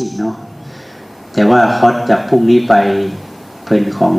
สิเนาะแต่ว่าคอร์สจากพรุ่งนี้ไปเป็นของ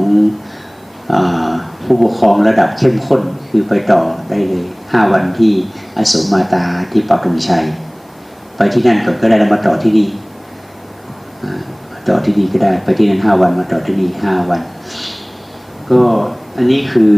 อผู้ปกครองระดับเข้มข้นคือไปต่อได้เลยห้าวันที่อสมมาตาที่ปักธงชัย ไปที่นั่นก่อนก็ได้แล้วมาต่อที่นี่ต่อที่นี่ก็ได้ไปที่นั่นห้าวันมาต่อที่นี่ห้าวัน ก็อันนี้คือ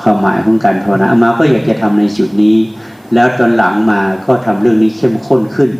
ความหมายของการภาวนาอามาก็อยากจะทำในจุดนี้ แล้วตอนหลังมาก็ทำเรื่องนี้เข้มข้นขึ้น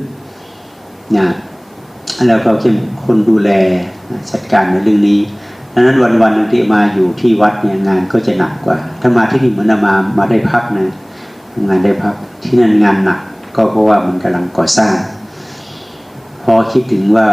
นะ แล้วก็เข้มข้นดูแลจัดการในเรื่องนี้ดังนั้นวันวันๆที่มาอยู่ที่วัดเนี่ยงานก็จะหนักกว่า ถ้ามาที่นี่เหมือนอามามาได้พักนะงานได้พักที่นั่นงานหนักก็เพราะว่ามันกำลังก่อสร้าง พอคิดถึงว่า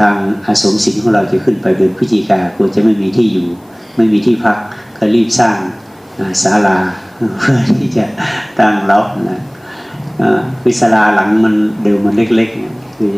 ทางอาสมศิลป์ของเราจะขึ้นไปเดือนพฤศจิกากลัวจะไม่มีที่อยู่ ไม่มีที่พักก็รีบสร้างศาลาเพื่อที่จะตั้งรับนะคือศาลาหลังมันเดิมมันเล็กๆคือ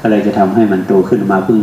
ก็เลยจะทำให้มันโตขึ้นมาเพิ่ง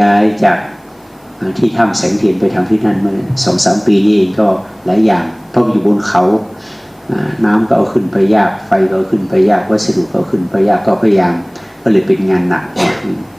ย้ายจากที่ถ้ำแสงเทียนไปทำที่นั่นเมื่อสองสามปีนี้เองก็หลายอย่างเพราะอยู่บนเขาน้ำก็เอาขึ้นไปยากไฟก็เอาขึ้นไปยากวัสดุก็เอาขึ้นไปยากก็พยายามก็เลยเป็นงานหนัก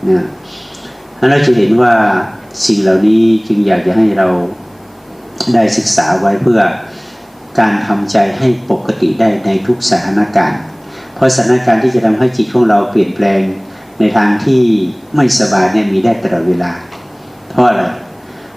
นะเราจะเห็นว่าสิ่งเหล่านี้จึงอยากจะให้เราได้ศึกษาไว้เพื่อการทำใจให้ปกติได้ในทุกสถานการณ์ เพราะสถานการณ์ที่จะทำให้จิตของเราเปลี่ยนแปลง ในทางที่ไม่สบายเนี่ยมีได้ตลอดเวลา เพราะอะไร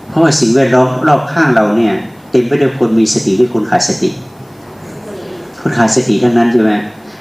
เพราะว่าสิ่งแวดล้อมรอบข้างเราเนี่ยเต็มไปด้วยคนมีสติด้วยคนขาดสติ คนขาดสติทั้งนั้นใช่ไหม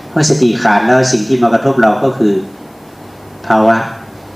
เพราะสติขาดแล้วสิ่งที่มากระทบเราก็คือ ภาวะ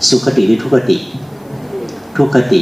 สุขติหรือทุกขติ ทุกขติ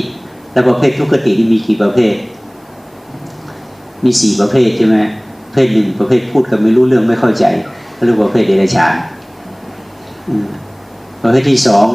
แล้วประเภททุกขตินี่มีกี่ประเภท มีสี่ประเภทใช่ไหมประเภทหนึ่งประเภทพูดกันไม่รู้เรื่องไม่เข้าใจเรียกว่าประเภทเดรัจฉานอืม ประเภทที่สอง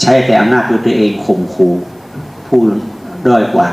ใช้แต่อำนาจตัวเองข่มขู่ผู้ด้อยกว่า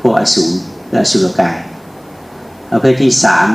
พวกอสูรและสุรกายประเภทที่สาม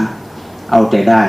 เอาแต่ได้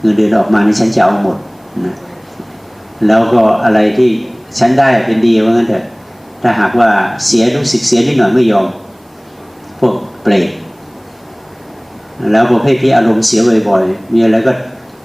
เงินเดือนออกมาในฉันจะเอาหมดนะแล้วก็อะไรที่ฉันได้เป็นดีว่างั้นเถอะถ้าหากว่าเสียรู้สึกเสียนิดหน่อยไม่ยอม พวกเปรตแล้วประเภทที่อารมณ์เสียบ่อยๆมีอะไรก็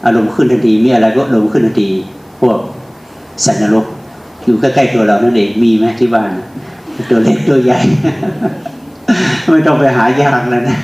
อารมณ์ขึ้นทันทีมีอะไรก็อารมณ์ขึ้นทันทีพวกสัตว์นรกอยู่ใกล้ๆตัวเรานั่นเองมีไหมที่บ้านตัวเล็กตัวใหญ่ ไม่ต้องไปหายากแล้วนะ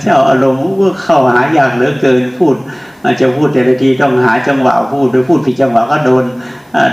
เจ้าอารมณ์ก็เข้าหายากเหลือเกินพูด อาจจะพูดแต่ละทีต้องหาจังหวะพูดหรือพูดผิดจังหวะก็โดน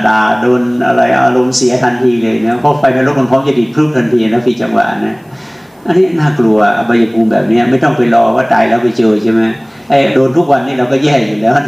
ด่าโดนอะไรอารมณ์เสียทันทีเลยนะเพราะไฟในรถมันพร้อมจะดิดพรึบทันทีนะผิดจังหวะนะอันนี้น่ากลัวอบายภูมิแบบนี้ไม่ต้องไปรอว่าตายแล้วไปเจอใช่ไหม ไอ้โดนทุกวันนี่เราก็แย่อยู่แล้วน,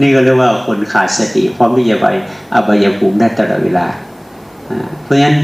นี่ก็เรียกว่าคนขาดสติพร้อมที่จะไปอบายภูมิได้ตลอดเวลา เพราะฉะนั้น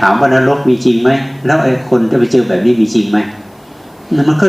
ถามว่านรกมีจริงไหม แล้วไอ้คนจะไปเจอแบบนี้มีจริงไหมมันก็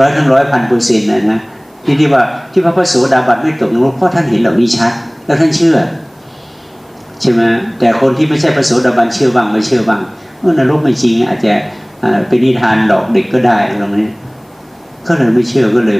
ร้อยทั้งร้อยพันเปอร์เซ็นต์นะนะที่ที่ว่าที่พระพระโสดาบันไม่ตกนรกเพราะท่านเห็นเหล่านี้ชัด แล้วท่านเชื่อใช่ไหมแต่คนที่ไม่ใช่พระโสดาบันเชื่อบ้างไม่เชื่อบ้างเออนรกไม่จริงอาจจะเป็นนิทานหลอกเด็กก็ได้ตรงนี้ ก็เลยไม่เชื่อก็เลย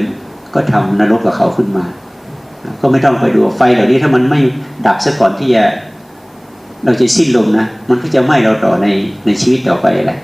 ก็ทำนรกกับเขาขึ้นมา ก็ไม่ต้องไปดูไฟเหล่านี้ถ้ามันไม่ดับซะก่อนที่จะเราจะสิ้นลมนะมันก็จะไหม้เราต่อในในชีวิตต่อไปแหละ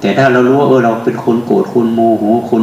แต่ถ้าเรารู้ว่าเออเราเป็นคนโกรธคนโมโหคน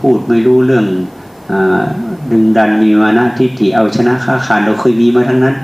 พูดไม่รู้เรื่องอดึงดันมีมานะทิฏฐิเอาชนะค้าขานเราเคยมีมาทั้งนั้น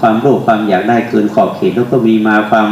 ความโลภความอยากได้เกินขอบเขตแล้วก็มีมาความ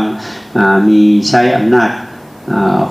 ามีใช้อำนาจ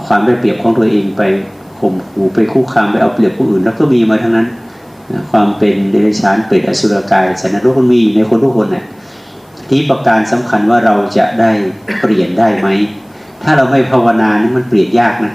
ความได้เปรียบของตัวเองไป ข่มขู่ไปคุกคามไปเอาเปรียบผู้อื่น แล้วก็มีมาทั้งนั้นความเป็นเดรัจฉานเปรตอสุรกายสันนรกมันมีอยู่ในคนทุกคนน่ะที่ประการสำคัญว่าเราจะได้เปลี่ยนได้ไหม ถ้าเราไม่ภาวนานี่มันเปลี่ยนยากนะ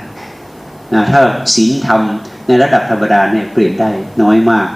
นะถ้าศีลธรรมในระดับธรรมดาเนี่ยเปลี่ยนได้น้อยมาก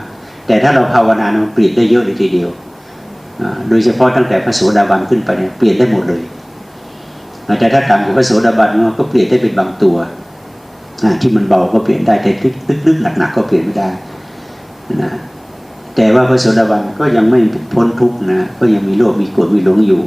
แต่ถ้าเราภาวนามันเปลี่ยนได้เยอะเลยทีเดียว โดยเฉพาะตั้งแต่พระโสดาบันขึ้นไปเนี่ยเปลี่ยนได้หมดเลยแต่ถ้าต่ำกว่าพระโสดาบันมันก็เปลี่ยนได้เป็นบางตัว ที่มันเบาก็เปลี่ยนได้แต่ลึกๆหนักๆก็เปลี่ยนไม่ได้นะแต่ว่าพระโสดาบันก็ยังไม่พ้นทุกนะก็ยังมีโลภมีโกรธมีหลงอยู่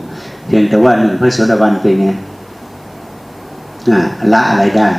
เพียงแต่ว่าหนึ่งพระโสดาบันเป็นไงละอะไรได้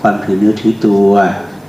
ความถือเนื้อถือตัว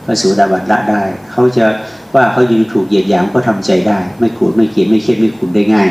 พระโสดาบันละได้ เขาจะว่าเขายืนถูกเหยียดหยามก็ทำใจได้ ไม่โกรธไม่เกลียดไม่เครียดไม่ขุนได้ง่าย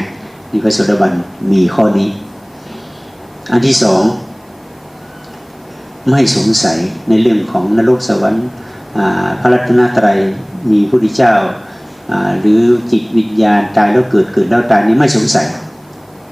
นี่พระโสดาบันมีข้อนี้ อันที่สอง ไม่สงสัยในเรื่องของนรกสวรรค์พระรัตนตรัยมีพระพุทธเจ้า หรือจิตวิญญาณตายแล้วเกิดเกิดแล้วตายนี่ไม่สงสัย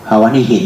ภาวะนี้เห็น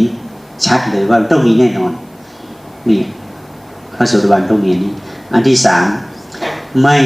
ชัดเลยว่าต้องมีแน่นอนนี่พระสดาบันต้องมีนี้ อันที่สามไม่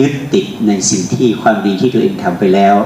ยึดติดในสิ่งที่ความดีที่ตัวเองทำไปแล้ว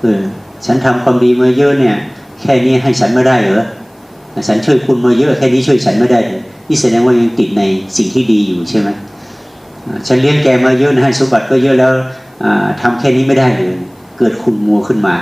เออฉันทำความดีมาเยอะเนี่ย แค่นี้ให้ฉันไม่ได้เหรอฉันช่วยคุณมาเยอะแค่นี้ช่วยฉันไม่ได้เลย นี่แสดงว่ายังติดในสิ่งที่ดีอยู่ใช่ไหมฉันเลี้ยงแกมาเยอะนะให้สมบัติก็เยอะแล้วอ่าทำแค่นี้ไม่ได้เลยเกิดคุณมัวขึ้นมา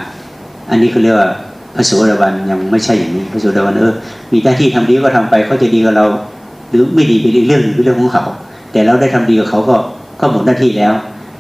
อันนี้เขาเรียกว่าพระโสดาบันยังไม่ใช่อย่างนี้พระโสดาบันเออมีหน้าที่ทำดีก็ทำไปเขาจะดีกับเรา หรือไม่ดีเป็นเรื่องหนึ่งเป็นเรื่องของเขา แต่เราได้ทำดีกับเขาก็ก็หมดหน้าที่แล้ว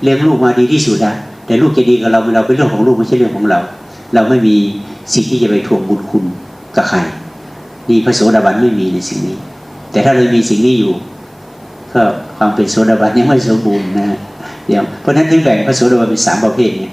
เลี้ยงลูกมาดีที่สุดนะแต่ลูกจะดีกับเราเราเป็นเรื่องของลูกไม่ใช่เรื่องของเรา เราไม่มีสิ่งที่จะไปทวงบุญคุณกับใครนี่พระโสดาบันไม่มีในสิ่งนี้ แต่ถ้าเรามีสิ่งนี้อยู่ ก็ความเป็นโสดาบันยังไม่สมบูรณ์นะเดี๋ยวเพราะฉะนั้นถึงแบ่งพระโสดาบันเป็นสามประเภทเนี่ย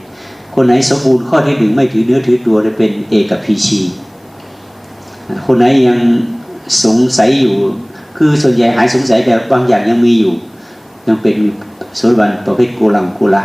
คนไหนสมบูรณ์ข้อที่หนึ่งไม่ถือเนื้อถือตัวจะเป็นเอกพีชี คนไหนยังสงสัยอยู่ คือส่วนใหญ่หายสงสัยแต่บางอย่างยังมีอยู่ ยังเป็นโสดาบันประเภทโกลังโกละ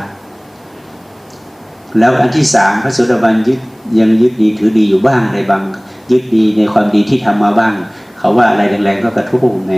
แล้วอันที่สามพระโสดาบันยึดยังยึดดีถือดีอยู่บ้างในบางยึดดีในความดีที่ทำมาบ้าง เขาว่าอะไรแรงๆก็กระทบแหม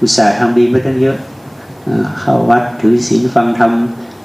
อุตส่าห์ทำดีไม่ตั้งเยอะเข้าวัดถือศีลฟังธรรม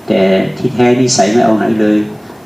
แต่ที่แท้นิสัยไม่เอาไหนเลย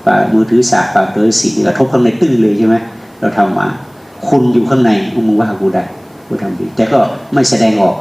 ปากมือถือสากปากเตอศีลกระทบข้างในตึ้งเลยใช่ไหมเราทำมาคุณอยู่ข้างในมึงว่ากูได้กูทำดีแต่ก็ไม่แสดงออก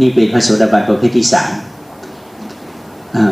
นี่เป็นพระโสดาบันประเภทที่สาม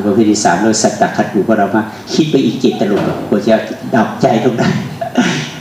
ประเภทที่สามเราสัตตขัดอยู่กับเรามาคิดไปอีกจ็ดตลบกว่าจะดับใจตรงได้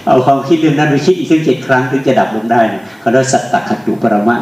เอาความคิดเรื่องนั้นไปคิดอีกถึงเจ็ดครั้งถึงจะดับลงได้นะเขาเรียกสัตตขัดอยู่ปรมา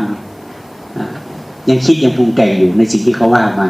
ยังคิดยังปรุงแต่งอยู่ในสิ่งที่เขาว่ามา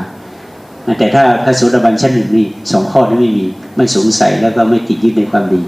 แต่ถ้าพระโสดาบันชั้นหนึ่งนี่สองข้อนี้ไม่มีไม่สงสัยแล้วก็ไม่ติดยึดในความดี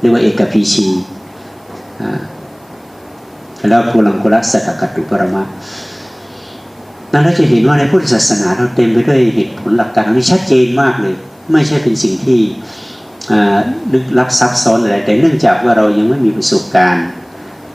เรียกว่าเอกพีชีแล้วภูลังกุลสัตตกัตตุปรมานั้นเราจะเห็นว่าในพุทธศาสนาเราเต็มไปด้วยเหตุผลหลักการที่ชัดเจนมากเลย ไม่ใช่เป็นสิ่งที่ ลึกลับซับซ้อนอะไรแต่เนื่องจากว่าเรายังไม่มีประสบการณ์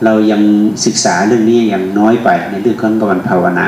เรายังศึกษาเรื่องนี้อย่างน้อยไปในเรื่องของการภาวนา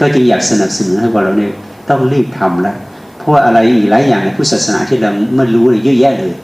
ก็จึงอยากสนับสนุนให้ว่าเราเนี่ยต้องรีบทำแล้วเพราะอะไรอีกหลายอย่างในพุทธศาสนาที่เราไม่รู้เลยเยอะแยะเลย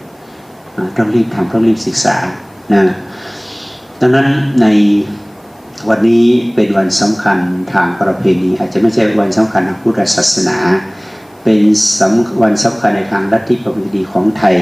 ต้องรีบทำต้องรีบศึกษานะดังนั้นในวันนี้เป็นวันสำคัญทางประเพณี อาจจะไม่ใช่วันสำคัญทางพุทธศาสนา เป็นสำวันสำคัญในทางลัทธิประเพณีของไทย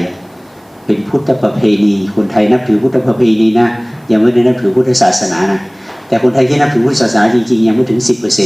เป็นพุทธประเพณี คนไทยนับถือพุทธประเพณีนะยังไม่ได้นับถือพุทธศาสนานะแต่คนไทยที่นับถือพุทธศาสนาจริงๆยังไม่ถึง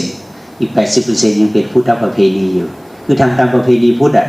10%อีก 80%ยังเป็นพุทธประเพณีอยู่ คือทำตามประเพณีพุทธอะ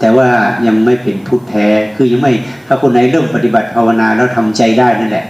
แต่ว่ายังไม่เป็นพุทธแท้คือยังไม่ถ้าคนไหนเริ่มปฏิบัติภาวนาแล้วทำใจได้นั่นแหละ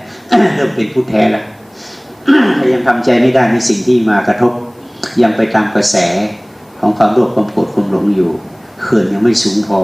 เริ่มเป็นพุทธแท้แล้วถ้ายังทำใจไม่ได้ในสิ่งที่มากระทบยังไปตามกระแส ของความโลภความโกรธความหลงอยู่เขื่อนยังไม่สูงพอ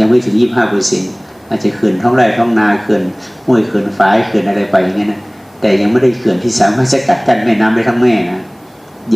ยังไม่ถึง 25เปอร์เซ็นต์อาจจะเขื่อนท้องไร่ท้องนาเขื่อนห้วยเขื่อนฝายเขื่อนอะไรไปอย่างเงี้ยนะแต่ยังไม่ได้เขื่อนที่สามารถจะกัดกันแม่น้ำได้ทั้งแม่นะ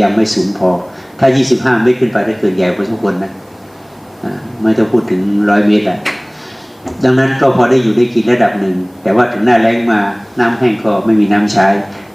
ยังไม่สูงพอ ถ้า 25 เมตรขึ้นไปได้เขื่อนใหญ่พอสมควรนะไม่ต้องพูดถึงร้อยเมตรแหละดังนั้นก็พอได้อยู่ได้กินระดับหนึ่ง แต่ว่าถึงหน้าแรงมาน้ำแห้งก็ไม่มีน้ำใช้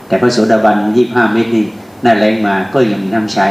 แต่พระโสดาบันยี่ห้าเมตรนี่หน้าแรงมาก็ยังมีน้ำใช้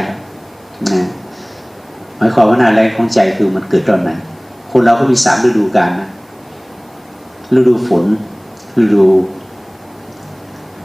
นะ หมายความว่าหน้าแรงของใจคือมันเกิดตอนไหน คนเราก็มีสามฤดูกาลนะฤดูฝนฤดู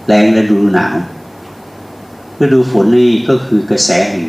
แรงและฤดูหนาวฤดูฝนนี่ก็คือกระแสแห่ง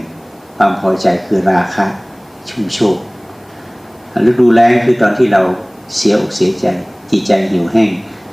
ความพอใจคือราคะชุ่มโชคฤดูแล้งคือตอนที่เราเสียอกเสียใจ จิตใจหิวแห้ง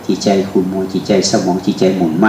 จิตใจขุ่นมัวจิตใจสมองจิตใจหมุนไหม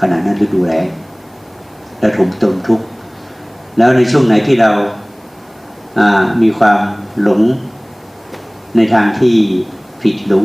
ขณะนั้นฤดูแล้งระถมตมทุกข์แล้วในช่วงไหนที่เรา มีความหลงในทางที่ผิดหลง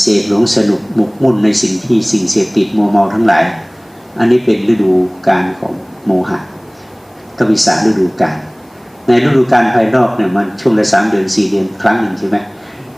เสพหลงสนุกหมกมุ่นในสิ่งที่สิ่งเสพติดมัวเมาทั้งหลาย อันนี้เป็นฤดูการของโมหะก็มีสามฤดูกาลในฤดูการภายนอกเนี่ยมันช่วงละสามเดือนสี่เดือนครั้งหนึ่งใช่ไหม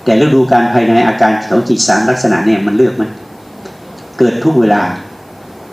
แต่ฤดูการภายในอาการของจิตสามลักษณะเนี่ยมันเลือกไหมเกิดทุกเวลา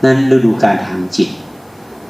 นั่นฤดูการทางจิต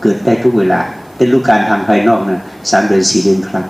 เกิดได้ทุกเวลาแต่ฤดูการทางภายนอกเนี่ย สามเดือนสี่เดือนครั้ง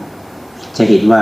จะเห็นว่า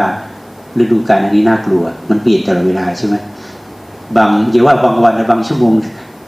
ฤดูการอันนี้น่ากลัว มันเปลี่ยนตลอดเวลาใช่ไหมบางอย่าว่าบางวันนะบางชั่วโมง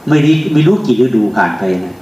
ไม่รู้ไม่รู้กี่ฤดูผ่านไปนะ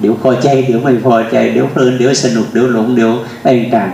เดี๋ยวพอใจ เดี๋ยวไม่พอใจ เดี๋ยวเพลินเดี๋ยวสนุกเดี๋ยวหลงเดี๋ยวอะไรต่าง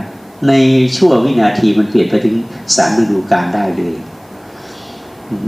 ในชั่ววินาทีมันเปลี่ยนไปถึงสามฤดูกาลได้เลย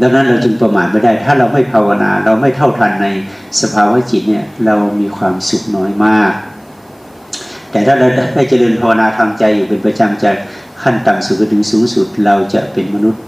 ดังนั้นเราจึงประมาทไม่ได้ ถ้าเราไม่ภาวนา เราไม่เท่าทันในสภาวะจิตเนี่ย เรามีความสุขน้อยมาก แต่ถ้าเราได้เจริญภาวนาทางใจอยู่เป็นประจำจากขั้นต่ำสุดไปถึงสูงสุด เราจะเป็นมนุษย์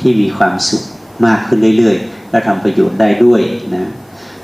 ที่มีความสุขมากขึ้นเรื่อยๆและทำประโยชน์ได้ด้วยนะ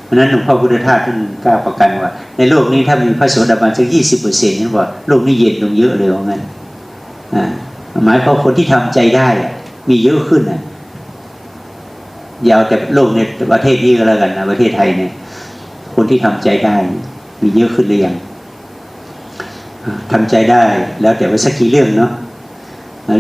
เพราะนั้นหลวงพ่อพุทธทาสท่านกล้าประกันว่า ในโลกนี้ถ้ามีพระโสดาบันสักยี่สิบเปอร์เซ็นต์นี่บอกโลกนี้เย็นลงเยอะเลยว่างั้นหมายความคนที่ทำใจได้มีเยอะขึ้นนะยาวแต่โลกในประเทศนี้ก็แล้วกันนะประเทศไทยเนี่ยคนที่ทำใจได้มีเยอะขึ้นหรือยัง อ่าทำใจได้แล้วแต่ว่าสักกี่เรื่องเนาะ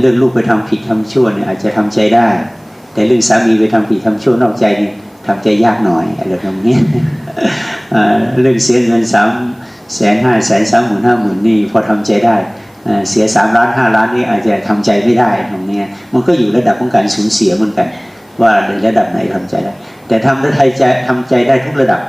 เรื่องลูกไปทำผิดทำชั่วเนี่ยอาจจะทำใจได้ แต่เรื่องสามีไปทำผิดทำชั่วนอกใจนี่ทำใจยากหน่อยอะไรแบบนี้เรื่องเสียเงินสามแสนห้าแสนสามหมื่นห้าหมื่นนี่พอทำใจได้เสียสามล้านห้าล้านนี่อาจจะทำใจไม่ได้ตรงเนี้ยมันก็อยู่ระดับของการสูญเสียเหมือนกัน ว่าในระดับไหนทำใจได้ แต่ทำได้ใจทำใจได้ทุกระดับ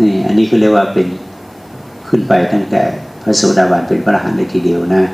นี่อันนี้คือเรียกว่าเป็นขึ้นไปตั้งแต่ ระโสดาบันเป็นพระอรหันต์เลยทีเดียวนะ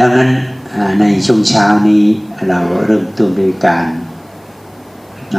ดังนั้นในช่วงเช้านี้เราเริ่มต้นด้วยการ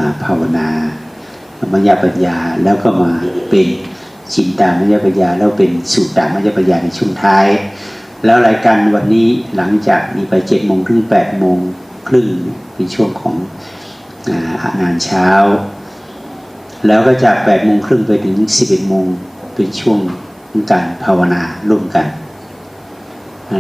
าภาวนามยปัญญาแล้วก็มาเป็นชินตามยปัญญา แล้วเป็นสุตตามยปัญญาในช่วงท้าย แล้วรายการวันนี้หลังจากนี้ไปเจ็ดโมงถึงแปดโมงครึ่งเป็นช่วงของอางานเช้า แล้วก็จากแปดโมงครึ่งไปถึงสิบเอ็ดโมงเป็นช่วง ขอการภาวนาร่วมกัน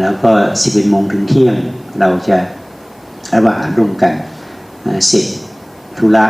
แล้วก็สิบเอ็ดโมงถึงเที่ยงเราจะรับอาหารร่วมกันเสร็จธุระ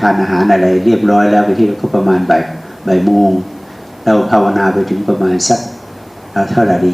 ทานอาหารอะไรเรียบร้อยแล้วไปที่เราก็ประมาณบ่ายบ่ายโมงเราภาวนาไปถึงประมาณสักเอาเท่าไหร่ดี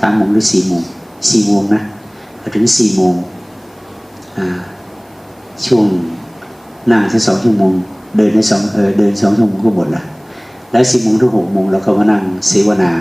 สามโมงหรือสี่โมงสี่โมงนะถึงสี่โมงช่วงนั่งสักสองชั่วโมง เดินในสองเออเดินสองชั่วโมงก็หมดละ แล้วสี่โมงถึงหกโมงเราก็มานั่งเสวนา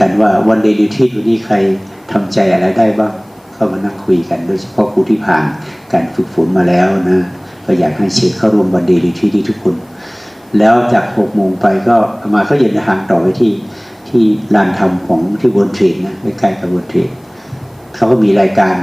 กันว่าวันเดย์ดิวทีวันนี้ใครทำใจอะไรได้บ้างเขามานั่งคุยกัน โดยเฉพาะผู้ที่ผ่านการฝึกฝนมาแล้วนะก็อยากให้เชิญเข้าร่วมวันเดย์ดิวทีทุกคน แล้วจากหกโมงไปก็อามาก็เดินทางต่อไปที่ที่ลานธรรมของที่บนเทรดนะใกล้ๆกับบนเทรดเขาก็มีรายการ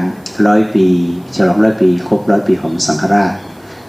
ร้อยปีฉลองร้อยปีครบร้อยปีของสังฆราช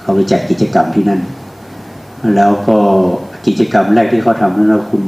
เขาไปจัดกิจกรรมที่นั่น แล้วก็ กิจกรรมแรกที่เขาทำนั้นเราคุณ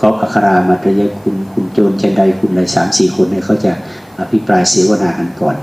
ก็อัครามาตยคุณคุณโจรเจนใดคุณอะไรสามสี่คนเนี่ยเขาจะอภิปรายเสวนากันก่อน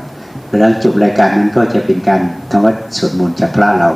แล้วจบรายการนั้นก็จะเป็นการทำวัดสวดมนต์จากพระเรา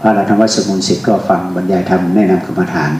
พระเราทำวัดสวดมนต์เสร็จก็ฟังบรรยายธรรมแนะนำกรรมฐาน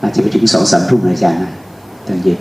อาจจะไปถึงสองสามทุ่มนะอาจารย์นะตอนเย็น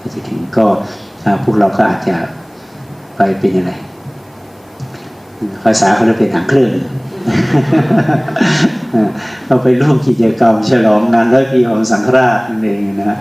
ก็จจะถึงก็พวกเราก็อาจจะไปเป็นอะไรภาษาเขาเรียกเป็นหางเครื่อง เราไปร่วมกิจกรรมฉลองงานร้อยปีของสังฆราชนั่นเองนะ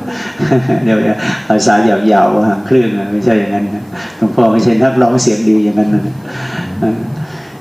เดี๋ยวนี่ยภาษาหยาบๆหางเครื่องนะไม่ใช่อย่างนั้นนะหลวงพ่อไม่ใช่นักร้องเสียงดีอย่างนั้นนะ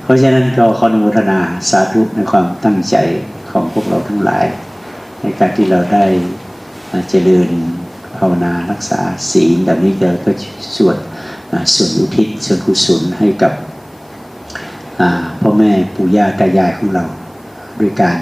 เพราะฉะนั้นก็ขออนุโมทนาสาธุในความตั้งใจของพวกเราทั้งหลาย ในการที่เราได้เจริญภาวนารักษาศีลแบบนี้เราก็ส่วนส่วนอุทิศส่วนกุศลให้กับพ่อแม่ปู่ย่าตายายของเรา ด้วยการ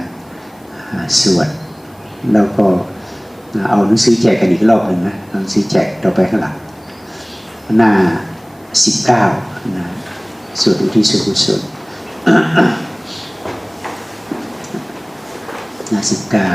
สวดแล้วก็เอาหนังสือแจกกันอีกรอบหนึ่งนะหนังสือแจกต่อไปข้างหลังหน้าสิบเก้านะสวดอุทิศส่วนกุศลหน้าสิบเก้า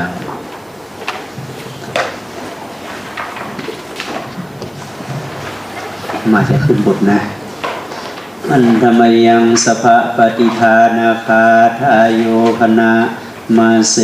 มาจะขึ้นบทนะ อันธรรมยังสภะปฏิทานาคาทายโยคณะมาเส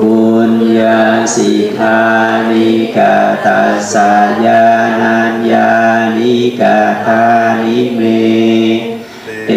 บุญญาสิทานิกาตาสายานัญญานิกาทานิเม เต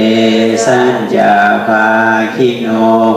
สัญญาภาคิโน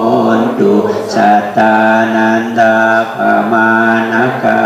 โหนตุสัตตานันตาภมานกา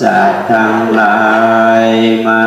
สัตว์ทั้งหลายไม่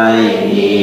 มี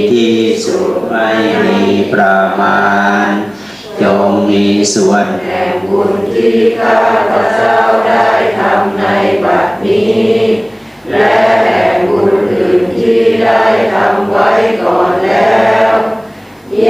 สุดไม่มีประมาณ จงมีส่วนแห่งบุญที่ข้าพระเจ้าได้ทำในบัดนี้ และแห่งบุญอื่นที่ได้ทำไว้ก่อนแล้ว เย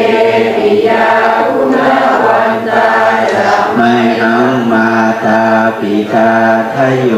ติยาคุณาวันตาจะไม่หังมาตาปิตาทโย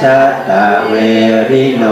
ชชะตะเวริโน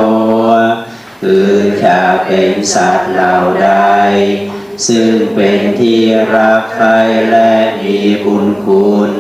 คือจะเป็นสัตว์เหล่าใด ซึ่งเป็นที่รักใครและมีบุญคุณ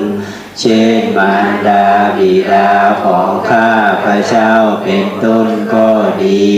เช่นมารดาบิดาของข้าพระเจ้าเป็นต้นก็ดี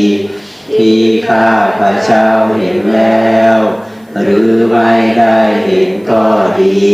ที่ข้าพระเจ้าเห็นแล้ว หรือไม่ได้เห็นก็ดี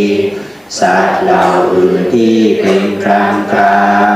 สัตว์เหล่าอื่นที่เป็นกลางกลาง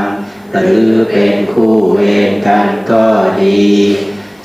หรือเป็นคู่เวรกันก็ดี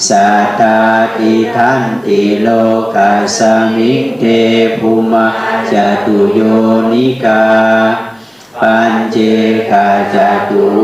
สัตตาติทันติโลกาสมิงเทภูมาจตุโยนิกา ปัญเจกาจตุโว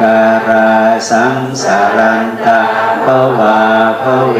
การาสังสารันตาภวาภเว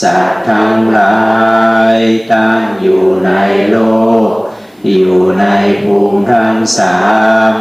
สัตว์ทั้งหลายตั้งอยู่ในโลก อยู่ในภูมิทั้งสาม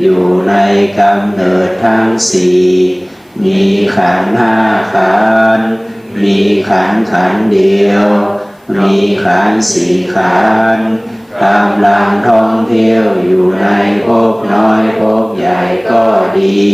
อยู่ในกำเนิดทั้งสี่มีขันห้าขัน มีขันขันเดียว มีขันสี่ขันกำลังท่องเที่ยวอยู่ในภพน้อยภพใหญ่ก็ดี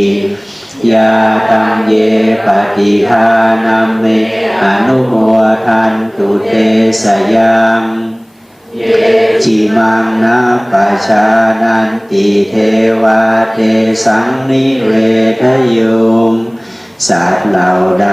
ยาตังเยปฏิทานัมเมอนุโมทันตุเตสยัง จิมังนาปะชานันติเทวาเทสังนิเวทยุงสัตว์เหล่าใด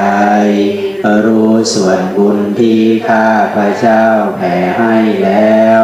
รู้ส่วนบุญที่ข้าพระเจ้าแผ่ให้แล้ว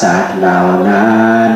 สัตว์เหล่านั้น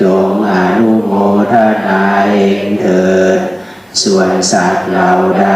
จงอนุโมทนาเองเถิด ส่วนสัตว์เหล่าใด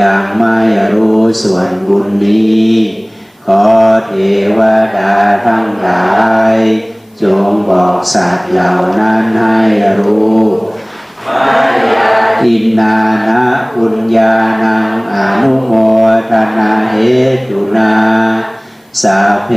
ยังไม่รู้ส่วนบุญนี้ ขอเทวดาทั้งหลาย จงบอกสัตว์เหล่านั้นให้รู้ทินนานะปุญญาณังอนุโมทนาเหตุนาสาเพ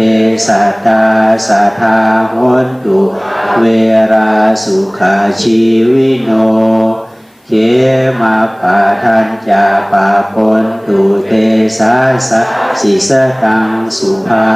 สัตตาสัทธาหนตุ เวราสุขาชีวิโน เขมาปาทันจาปาปนตุเตสาสะสิสตังสุภา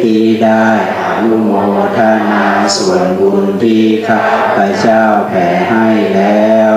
ที่ได้อนุโมทนาส่วนบุญที่ข้าพระเจ้าแผ่ให้แล้ว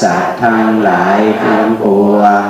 สัตว์ทั้งหลายทั้งปวง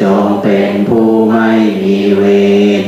จงเป็นผู้ไม่มีเวร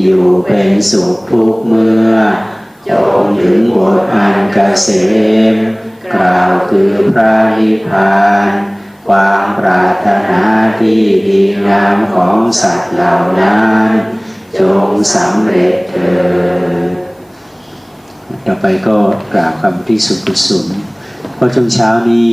อยู่เป็นสุขทุกเมื่อ จงถึงบทอันเกษม กล่าวคือพระนิพพาน ความปรารถนาที่ดีงามของสัตว์เหล่านั้น จงสำเร็จเถิดต่อไปก็กล่าวคำที่สุกุศลเพราะช่วงเช้านี้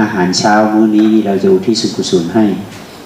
อาหารเช้ามื้อนี้เราจะอุที่สุกุศลให้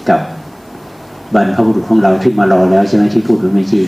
กับบรรพบุรุษของเราที่มารอแล้วใช่ไหมที่พูดเมื่อกี้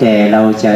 แต่เราจะ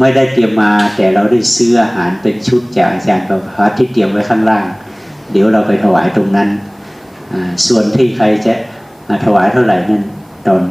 ไม่ได้เตรียมมาแต่เราได้ซื้ออาหารเป็นชุดจากอาจารย์ประพัฒที่เตรียมไว้ข้างล่าง เดี๋ยวเราไปถวายตรงนั้น ส่วนที่ใครจะอ่าถวายเท่าไหร่นั่นตอน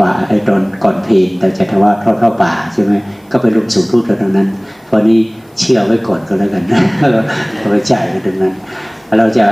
บ่าไอ้ตอนก่อนเพลงเราจะถวายทอดเข้าป่าใช่ไหมก็ไปรวมสูตรทูตกันตรงนั้นเพราะนี้เชื่อไว้ก่อนก็แล้วกันเราไปจ่ายกันตรงนั้น เราจะ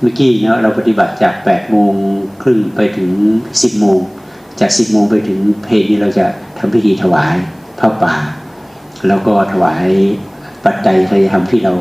เมื่อกี้เนี่ยเราปฏิบัติจาก8ปดโมงครึ่งไปถึง 10บโมงจาก 10บโมงไปถึงเพลงนี้เราจะทำพิธีถวายพระป่า แล้วก็ถวายปัจจัยทายธรรมที่เรา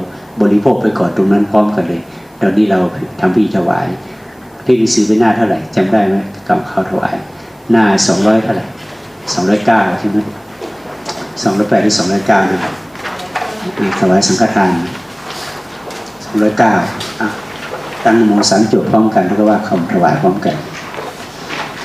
บริโภคไปก่อนตรงนั้นพร้อมกันเลยตอนนี้เราทำพิธีถวาย ที่หนังสือไปหน้าเท่าไหร่จำได้ไหมกับเขาถวาย หน้าสองร้อยเท่าไหร่สองร้อยเก้าใช่ไหมสองร้อยแปดหรือสองร้อยเก้านะถวายสังฆทานสองร้อยเก้าตั้งโมสังจบพร้อมกันแล้วก็ว่าคำถวายพร้อมกัน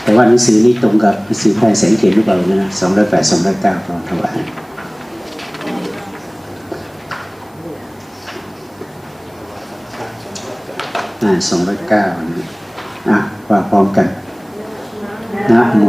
แต่ว่าหนังสือนี้ตรงกับหนังสือแพร่แสงเขียนหรือเปล่านะสองร้อยแปดสองร้อยเก้าพร้อมถวาย อ่าสองร้อยเก้านะอะว่าพร้อมกันนะโม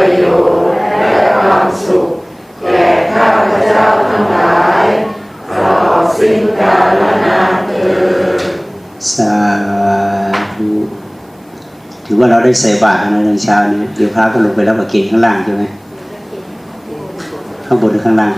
ประโยชน์และความสุข แก่ข้าพระเจ้าทั้งหลายตลอดสิ้นกาลนานเถิดสาธุถือว่าเราได้ใส่บาตรในตอนเช้านี้เดี๋ยวพระก็ลงไปรับประเคนข้างล่างใช่ไหมข้างบนหรือข้างล่าง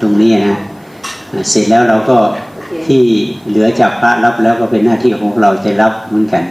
ตรงนี้นะเสร็จแล้วเราก็ที่เหลือจากพระรับแล้วก็เป็นหน้าที่ของเราจะรับเหมือนกัน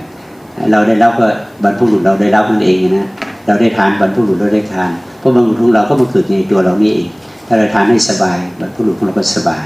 เราได้รับก็บรรพบุรุษเราได้รับนั่นเองนะ เราได้ทานบรรพุรุษเราได้ทานเพราะบรรพุรุษของเราก็มาเกิดในตัวเรานี่เองถ้าเราทานให้สบายบรรพุรุษของเราก็สบาย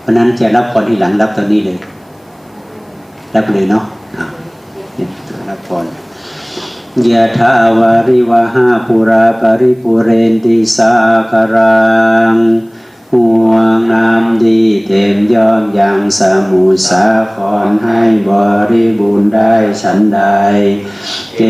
เพราะนั้นจะรับพรที่หลังรับตอนนี้เลยรับเลยเนาะรับพรยะถาวาริวหาปุราปริปุเรนติสาคารัง ห่วงน้ำดีเต็มยอมอยังสมุสาครให้บริบูรณ์ได้ฉันใด เก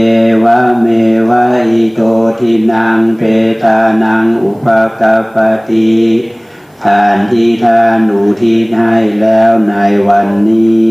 วะเมวะอิโตทินังเปตานังอุปกาปติทานที่ท่านอุทิศให้แล้วในวันนี้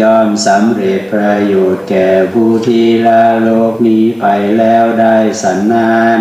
ย่อมสำเร็จประโยชน์แก่ผู้ที่ละโลกนี้ไปแล้วได้สันนาน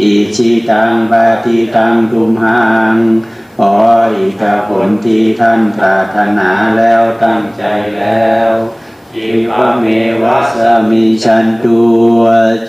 อิชิตังปาติตังทุมหังขออีกผลที่ท่านปรารถนาแล้วตั้งใจแล้วจิวะเมวะสมิชันตัว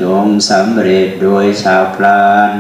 จงสำเร็จโดยชาวพลาน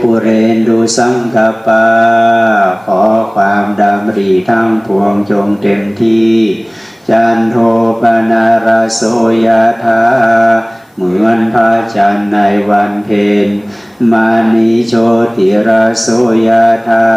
ปุเรนดูสังกปา ขอความดำริทั้งปวงจงเต็มที่ จันโทปนาราโสยธา เหมือนพระจันทร์ในวันเพ็ญมานิโชติราโสยธา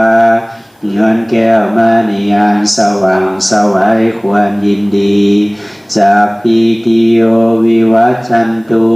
เงินแก้วมณีอันสว่างสวัยควรยินดีจากปีติโยวิวัชันตุ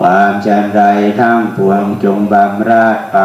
ความจันไรทั้งปวงจงบำราดไป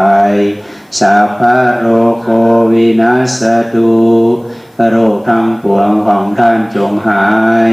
สัพพโรโควินาสตุโรคทั้งปวงของท่านจงหาย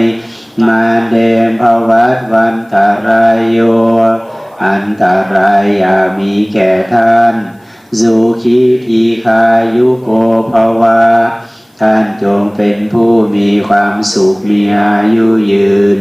มาเดมภวัตวันตารายโย อันตรายอย่ามีแก่ท่าน สุขีทีคายุโกภวะท่านจงเป็นผู้มีความสุขมีอายุยืน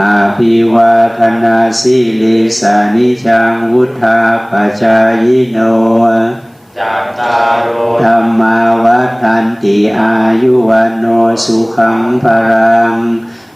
อาภิวาทนาสิลิสานิจังวุธาปจายโนจัตตารโอธรรมาวัฏันติอายุวันโนสุขังพรัง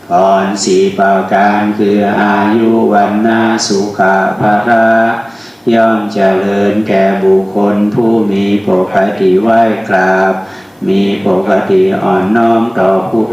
พรสีประการคืออายุวันนาสุขะภระย่อมเจริญแก่บุคคลผู้มีปกติไหว้กราบ มีปกติอ่อนน้อมต่อผู้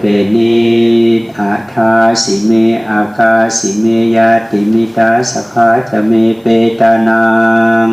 เป็นนิอาคาสิเมอาคาสิเมยาติมิตาสขาจะเมเปตานัง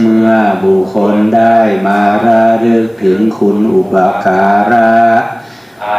เมื่อบุคคลได้มาระลึกถึงคุณอุปการะ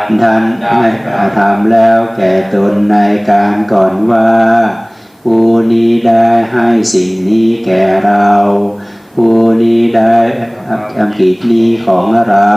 นท่านได้กระทำแล้วแก่ตนในการก่อนว่าผู้นี้ได้ให้สิ่งนี้แก่เราผู้นี้ได้ทำกิจนี้ของเรา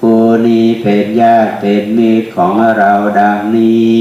ผู้นี้เป็นญาติเป็นมิตรของเราดังนี้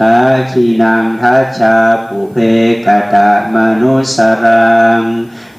ทักขีนังทัชชาปุเพกตะมนุสรัง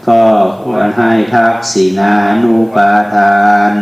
ก็ควรให้ทักษิณานุปาทาน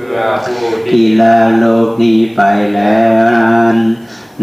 พื่อผู้ที่ละโลกนี้ไปแล้วนั้น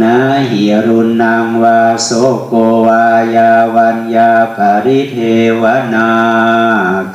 นะหิรุณังวาโสโกวายาวัญญาปริเทวนา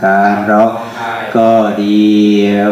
การร้องก็ดี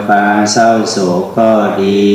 ความเศร้าโศกก็ดี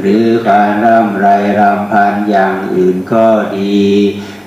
หรือการร่ำไรรำพันอย่างอื่นก็ดี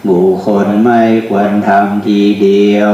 บุคคลไม่ควรทำทีเดียว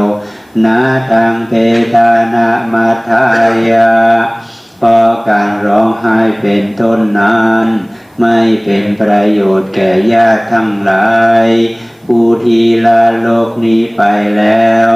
นาตังเปตานามาทายา เพราะการร้องไห้เป็นต้นนั้น ไม่เป็นประโยชน์แก่ญาติทั้งหลาย ผู้ที่ละโลกนี้ไปแล้ว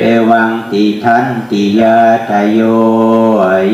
เอวังติทันติยาตโย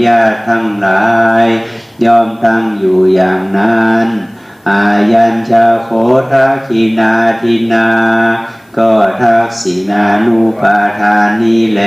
ญาติทั้งหลาย ยอมตั้งอยู่อย่างนั้น อายัญจะโคทักขินาทินา ก็ทักษินานุปาทานนี้แล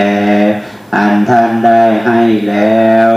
อันท่านได้ให้แล้ว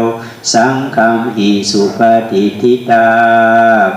สังคำหิสุปฏิทิตา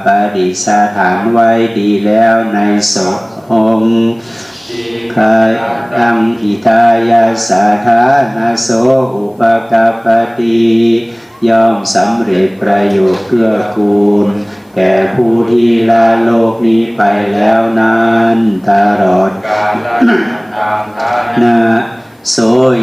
ปฏิสถานไว้ดีแล้วในสองคาตังอิทายาสาธานาโสอุปกาปติย่อมสำเร็จประโยชน์เกื้อกูล แก่ผู้ที่ลาโลกนี้ไปแล้วนั้นตลอดกาลตามทานนะ โส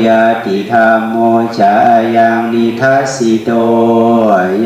ยติธรรมโมจายังนิทัสสิโต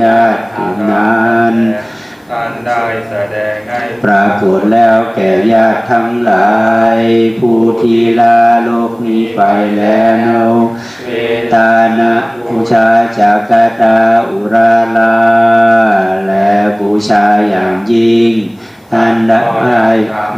ญาติผู้นั้นท่านได้แสดงให้ปรากฏแล้วแก่ญาติทั้งหลาย ผู้ที่ลาโลกนี้ไปแล้วเวตานะบูชาจากกตาอุราลา และบูชาอย่างยิ่ง ท่านได้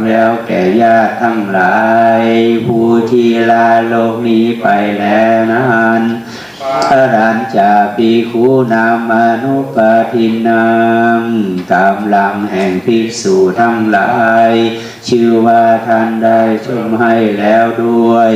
แล้วแก่ญาติทั้งหลาย ผู้ที่ลาโลกนี้ไปแล้วนั้นพระรันจะปีคูนามานุปทินังกำลังแห่งภิกษุทั้งหลาย ชื่อว่าท่านได้ชมให้แล้วด้วย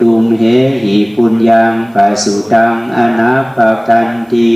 ตุมเหหิปุญญังปัสสุตังอนัปปกันตี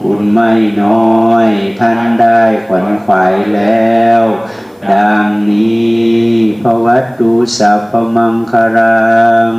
บุญไม่น้อย ท่านได้ขวัญขวายแล้ว ดังนี้พระวัตตุสัพพมังคารัง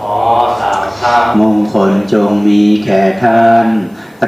ขอสามข้ามงคลจงมีแก่ท่าน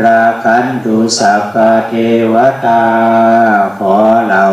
ราคันตุสัพพเทวตา ขอเรา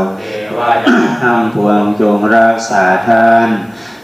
ทั้งพวงจงรักษาท่าน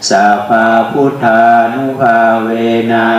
สัพพาพุทธานุภาเวนะ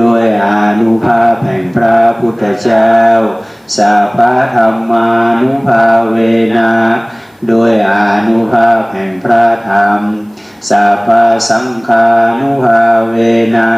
ด้วยอานุภาพแห่งพระพุทธเจ้าสัพพะธรรมานุภาเวนะด้วยอานุภาพแห่งพระธรรมสัพพะสังฆานุภาเวนะ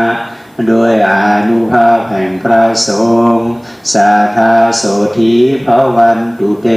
ด้วยอานุภาพแห่งพระสงฆ์สาธาโสธีพระวันตุเต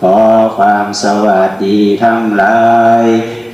ขอความสวัสดีทั้งหลาย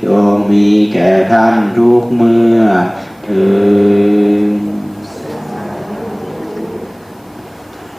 จงมีแก่ท่านทุกเมื่อถึง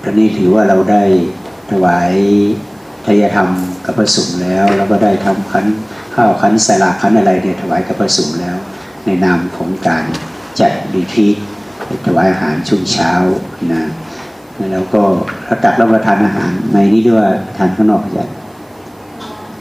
ตอนนี้ถือว่าเราได้ถวายทายธรรมกับพระสงฆ์แล้ว แล้วก็ได้ทำขันข้าวขันสลากขันอะไรเนี่ยถวายกับพระสงฆ์แล้ว ในนามของการจัดดีทีถวายอาหารช่วงเช้านะแล้วก็ถ้าตักรับประทานอาหารในนี้ด้วยว่าทานข้างนอกจะ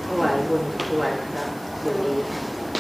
ถวายบุญถวายพระบุญนี้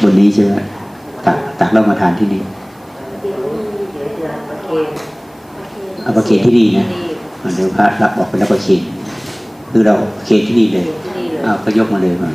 บนนี้ใช่ไหมตักตักเรามาทานที่นี่เดี๋ยวเดี๋ยวจะประเคนเอาประเคนที่นี่นะอ่า เดี๋ยวพระรับออกไปรับประเคนคือเราประเคนที่นี่เลยที่นี่เลยเอาก็ยกมาเลยก่อน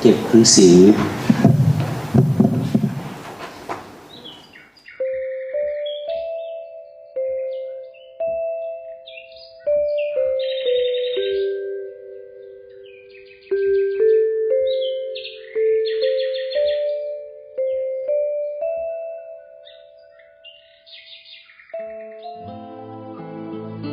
เก็บหนังสือ